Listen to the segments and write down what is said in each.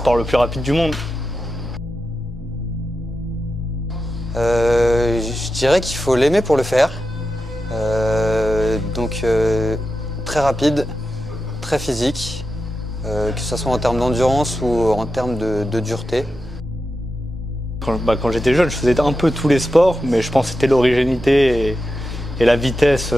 sport le plus rapide du monde. Euh, je dirais qu'il faut l'aimer pour le faire. Euh, donc euh, très rapide, très physique, que ce soit en termes d'endurance ou en termes de, de dureté. Quand, bah, quand j'étais jeune, je faisais un peu tous les sports, mais je pense que c'était l'originalité et, et la vitesse,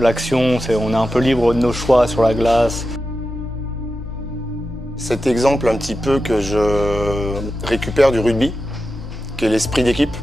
l'action. On est un peu libre de nos choix sur la glace. Cet exemple un petit peu que je récupère du rugby, qui est l'esprit d'équipe,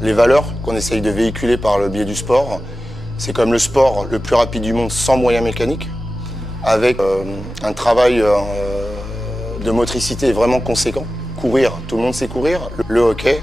les valeurs qu'on essaye de véhiculer par le biais du sport. C'est comme le sport le plus rapide du monde sans moyens mécaniques, avec euh, un travail euh, de motricité vraiment conséquent. Courir, tout le monde sait courir. Le hockey,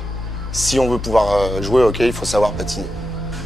si on veut pouvoir euh, jouer au hockey, il faut savoir patiner.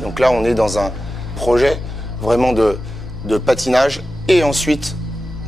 Donc là, on est dans un projet vraiment de, de patinage et ensuite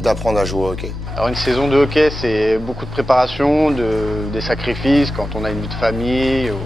d'apprendre à jouer au hockey. Alors une saison de hockey, c'est beaucoup de préparation, de- des sacrifices quand on a une vie de famille, ou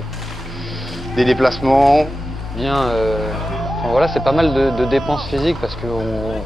des déplacements. Bien, euh, enfin, voilà, c'est pas mal de, de dépenses physiques parce qu'on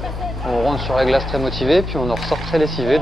on rentre sur la glace très motivé, puis on en ressort très lessivé.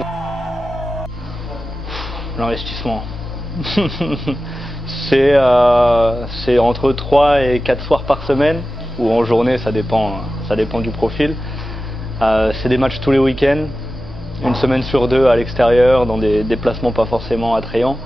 L'investissement. c'est euh, c'est entre 3 et 4 soirs par semaine, ou en journée, ça dépend, ça dépend du profil. Euh, c'est des matchs tous les week-ends, une semaine sur deux à l'extérieur, dans des déplacements pas forcément attrayants.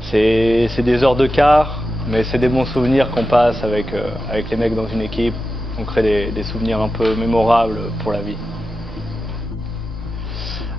C'est des heures de quart, mais c'est des bons souvenirs qu'on passe avec, euh, avec les mecs dans une équipe. On crée des, des souvenirs un peu mémorables pour la vie.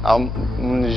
Alors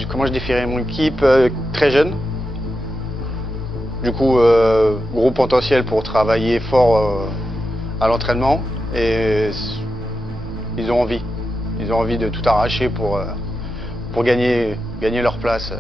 comment je définirais mon équipe euh, Très jeune. Du coup, euh, gros potentiel pour travailler fort à l'entraînement. Et ils ont envie. Ils ont envie de tout arracher pour, pour gagner, gagner leur place.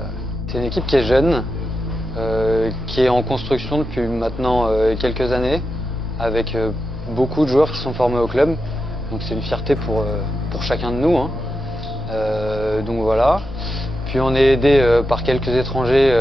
C'est une équipe qui est jeune, euh, qui est en construction depuis maintenant euh, quelques années, avec euh, beaucoup de joueurs qui sont formés au club. Donc c'est une fierté pour, pour chacun de nous. hein. Donc voilà. Puis on est aidé par quelques étrangers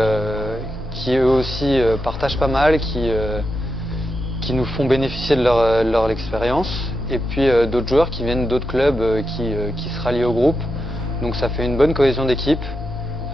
qui eux aussi partagent pas mal, qui, qui nous font bénéficier de leur, leur expérience. Et puis d'autres joueurs qui viennent d'autres clubs qui, qui se rallient au groupe. Donc ça fait une bonne cohésion d'équipe.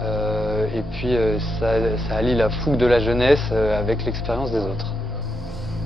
Euh, et puis euh, ça, ça allie la fougue de la jeunesse euh, avec l'expérience des autres.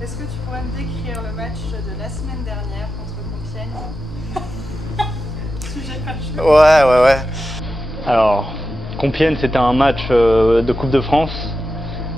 Est-ce que tu pourrais me décrire le match de la semaine dernière contre Compiègne? Sujet. Ouais, ouais, ouais. Alors, Compiègne, c'était un match euh, de Coupe de France.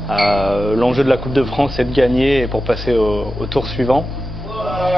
Euh, L'enjeu de la Coupe de France, c'est de gagner pour passer au, au tour suivant.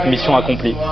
Mission accomplie.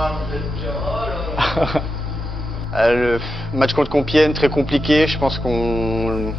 Euh, le match contre Compiègne, très compliqué. Je pense qu'on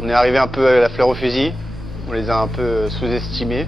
on est arrivé un peu à la fleur au fusil. On les a un peu sous-estimés.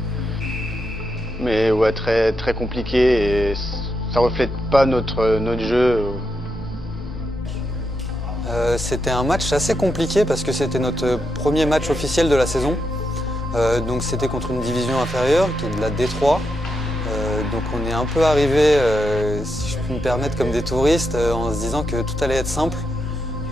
Mais ouais, très, très compliqué et ça reflète pas notre, notre jeu. Euh, c'était un match assez compliqué parce que c'était notre premier match officiel de la saison. Euh, donc c'était contre une division inférieure qui est de la D3. Donc on est un peu arrivé, euh, si je puis me permettre, comme des touristes euh, en se disant que tout allait être simple.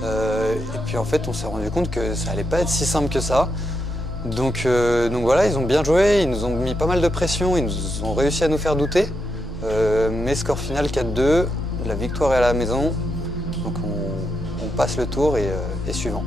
Euh, et puis en fait on s'est rendu compte que ça allait pas être si simple que ça. Donc, donc voilà, ils ont bien joué, ils nous ont mis pas mal de pression, ils nous ont réussi à nous faire douter. Mais score final 4-2, la victoire est à la maison. Donc on, passe le tour et suivant.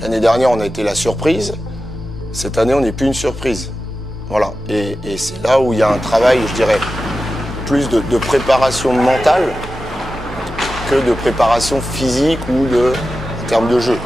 L'année dernière, on a été la surprise. Cette année, on n'est plus une surprise. Voilà. Et, c'est là où il y a un travail, je dirais, plus de, préparation mentale que de préparation physique ou de, en termes de jeu.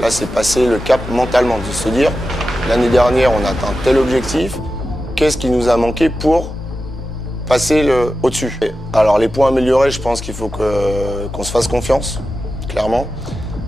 Là, c'est passer le cap mentalement, de se dire, l'année dernière, on a atteint tel objectif, qu'est-ce qui nous a manqué pour passer le au-dessus? Alors, les points améliorés, je pense qu'il faut qu'on se fasse confiance, clairement.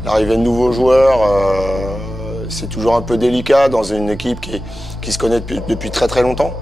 L'arrivée de nouveaux joueurs, euh, c'est toujours un peu délicat dans une équipe qui, qui se connaît depuis, depuis très très longtemps.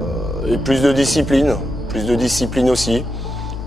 Euh, et plus de discipline, plus de discipline aussi,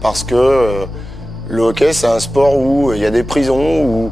parce que euh, le hockey c'est un sport où il y a des prisons, où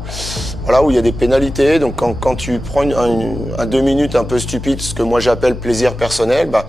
voilà, où il y a des pénalités. Donc quand, quand tu prends une- un, un deux minutes un peu stupide, ce que moi j'appelle plaisir personnel, bah,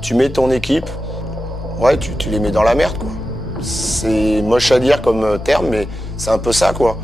tu mets ton équipe, ouais, tu, tu les mets dans la merde quoi. C'est moche à dire comme euh, terme, mais c'est un peu ça quoi.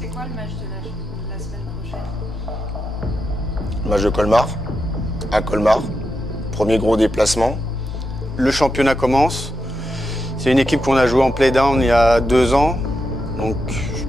C'est quoi le match de la, de la semaine prochaine? Match de Colmar, à Colmar, premier gros déplacement. Le championnat commence. C'est une équipe qu'on a joué en play-down il y a deux ans. Donc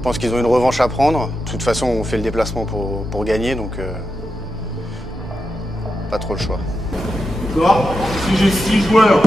pense qu'ils ont une revanche à prendre. De toute façon, on fait le déplacement pour, pour gagner, donc euh, pas trop le choix. D'accord Si j'ai 6 joueurs,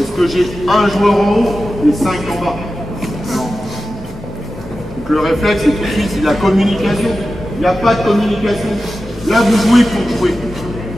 est-ce que j'ai un joueur en haut et 5 en bas? Non. Donc le réflexe, c'est tout de suite, c'est la communication. Il n'y a pas de communication. Là, vous jouez pour jouer.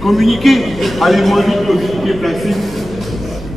Communiquer. Allez moins vite, communiquer, placer.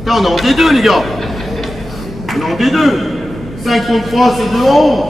Putain, on est en D2, les gars. On est en D2. 5 contre 3, c'est 2 en haut.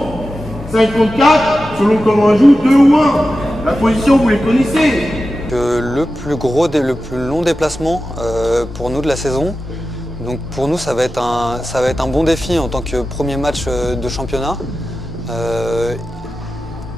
5 contre 4, selon comment on joue, 2 ou 1. La position, vous les connaissez. Le plus gros, le plus long déplacement euh, pour nous de la saison. Donc pour nous, ça va être un, bon défi en tant que premier match euh, de championnat. Euh,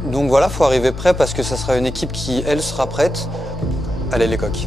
donc voilà, faut arriver prêt parce que ça sera une équipe qui, elle, sera prête. Allez les coqs.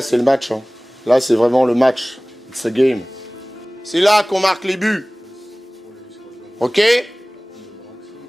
C'est le match. hein. Là, c'est vraiment le match. It's a game. C'est là qu'on marque les buts. Ok?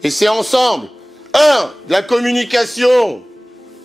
Et c'est ensemble. Un, de la communication.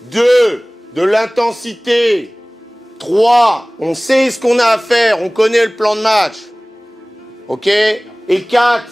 Deux, de l'intensité. Trois, on sait ce qu'on a à faire. On connaît le plan de match. Ok? Et quatre,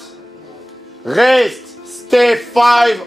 reste. Stay five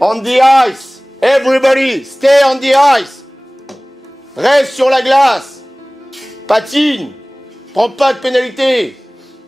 on the ice. Everybody, stay on the ice. Reste sur la glace. Patine. Prends pas de pénalité.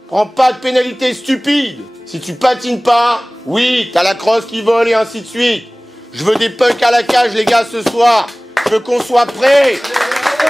Prends pas de pénalité stupide. Si tu patines pas, oui, t'as la crosse qui vole et ainsi de suite. Je veux des punks à la cage, les gars, ce soir. Je veux qu'on soit prêts.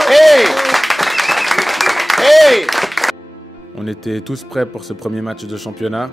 Hey Hey On était tous prêts pour ce premier match de championnat,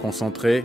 concentrés.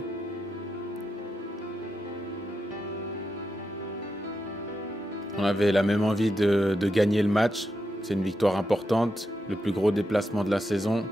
On avait la même envie de, de gagner le match. C'est une victoire importante, le plus gros déplacement de la saison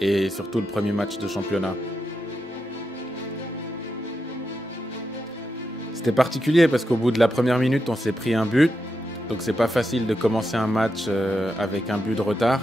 et surtout le premier match de championnat. C'était particulier parce qu'au bout de la première minute, on s'est pris un but. Donc c'est pas facile de commencer un match euh, avec un but de retard.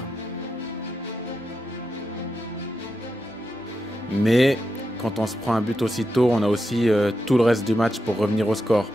Mais quand on se prend un but aussitôt, on a aussi euh, tout le reste du match pour revenir au score.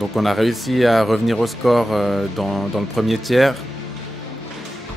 Donc on a réussi à revenir au score euh, dans, le premier tiers.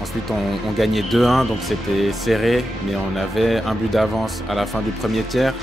Ensuite on gagnait 2-1, donc c'était serré, mais on avait un but d'avance à la fin du premier tiers.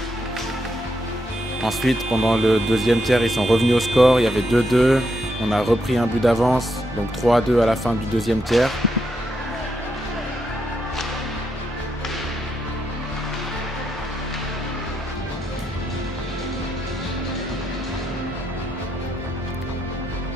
Ensuite, pendant le deuxième tiers, ils sont revenus au score, il y avait 2-2. On a repris un but d'avance, donc 3 à 2 à la fin du deuxième tiers.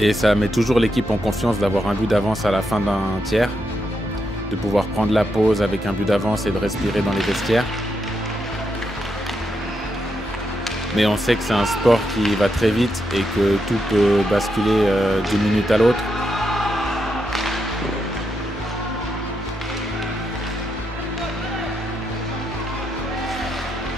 Et ça met toujours l'équipe en confiance d'avoir un but d'avance à la fin d'un tiers, de pouvoir prendre la pause avec un but d'avance et de respirer dans les vestiaires. Mais on sait que c'est un sport qui va très vite et que tout peut basculer euh, d'une minute à l'autre.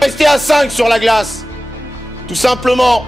Rester à 5 sur la glace. Tout simplement.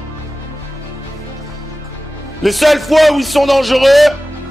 Les seules fois où ils sont dangereux,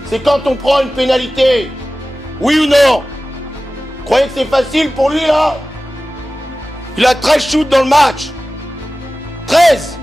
c'est quand on prend une pénalité. Oui ou non? Vous Croyez que c'est facile pour lui là Il a 13 shoots dans le match. 13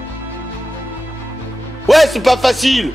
Ouais, c'est pas facile.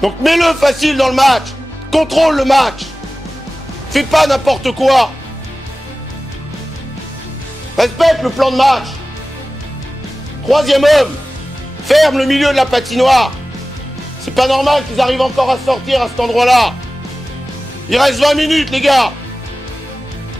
Donc mets-le facile dans le match. Contrôle le match. Fais pas n'importe quoi. Respecte le plan de match. Troisième homme. Ferme le milieu de la patinoire. C'est pas normal qu'ils arrivent encore à sortir à cet endroit-là. Il reste 20 minutes, les gars.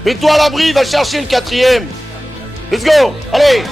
Mets-toi à l'abri, va chercher le quatrième. Let's go. Allez.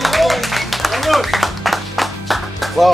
Wow.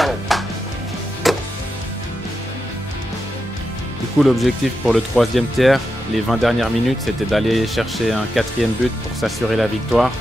Du coup, l'objectif pour le troisième tiers, les 20 dernières minutes, c'était d'aller chercher un quatrième but pour s'assurer la victoire.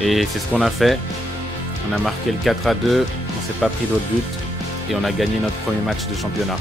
Et c'est ce qu'on a fait. On a marqué le 4 à 2, on s'est pas pris d'autres buts et on a gagné notre premier match de championnat.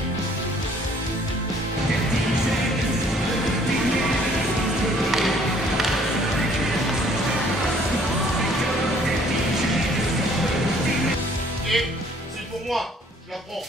C'est pour moi, je la prends,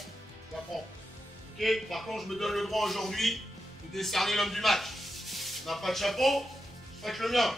je la prends. Par contre, je me donne le droit aujourd'hui de décerner l'homme du match. On n'a pas de chapeau, je le mien.